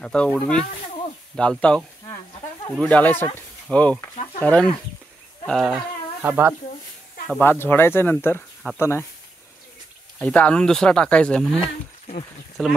आता उडवी डालता हो उडवी डालायसाठी. हो कारण हा भात हा भात झोडायचा आहे नंतर आता नाही. इथं आणून दुसरा टाकायचा आहे म्हणून. चला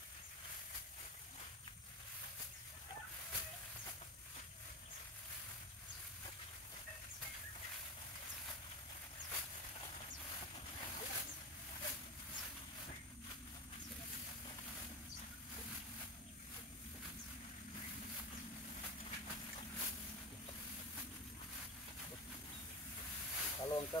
मग मम्मी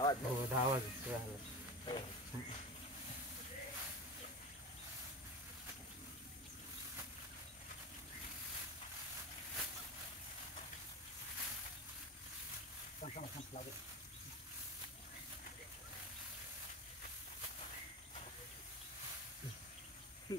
आधी कशाला हो दहा वाजता झालं.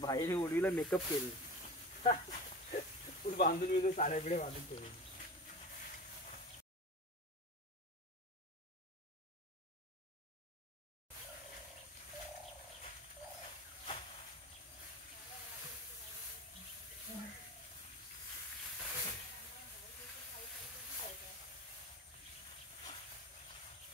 बाईने उडवीला मेकअप केलं. बांधून मी साड्या बिड्या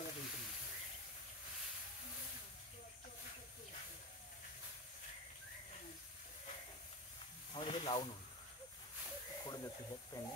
बांधून ठेवले हे लावून थोडं देतो हे पेन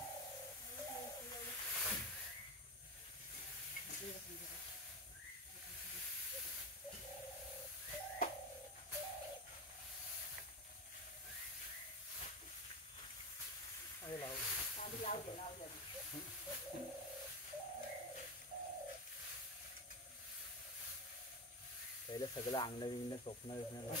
पहिले सगळं अंगण बिंगण स्वप्न बिप्न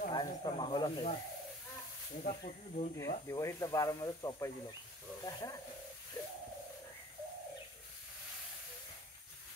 काय नुसतं माहोल असायचं. एका पोटी धुवून ठेवा दिवाळीतल्या बारामध्ये चोपायची लोक.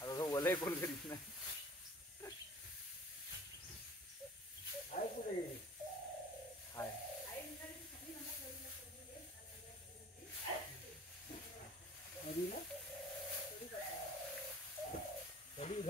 आता तो वलय कोण करीत नाही.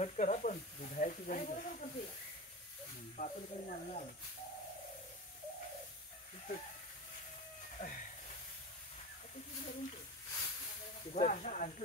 घट करा पण दुधायची गरज नाही. पातळ कधी मागणार तिथं अशा आणखी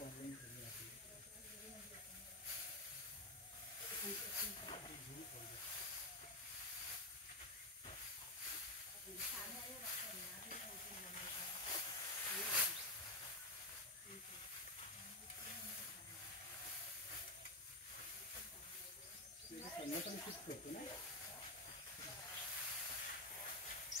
केली.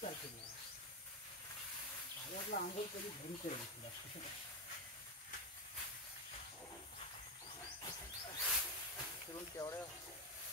एक तारखेला आणि आपला आंघोळ कधी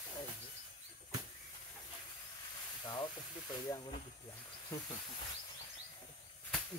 पाहिजे कसली पहिली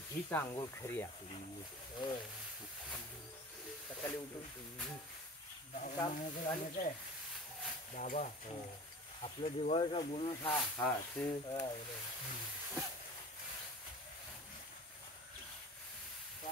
हीच खरी आपली होय सकाळी उठून बाबा आपलं दिवाळीचा बोनस हा हा ते.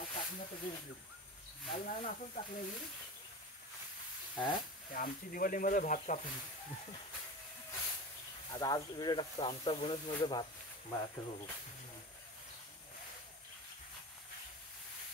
टाकणं कधी उपयोग भात कापून. आता आज व्हिडिओ टाकतो आमचा बोनस म्हणजे भात. भात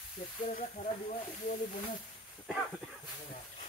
शेतकऱ्याचा खरा दिवाळी बोनस.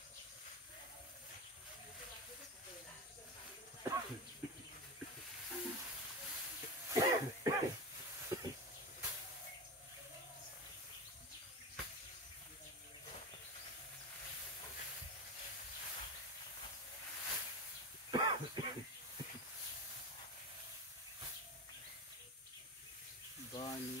Dani.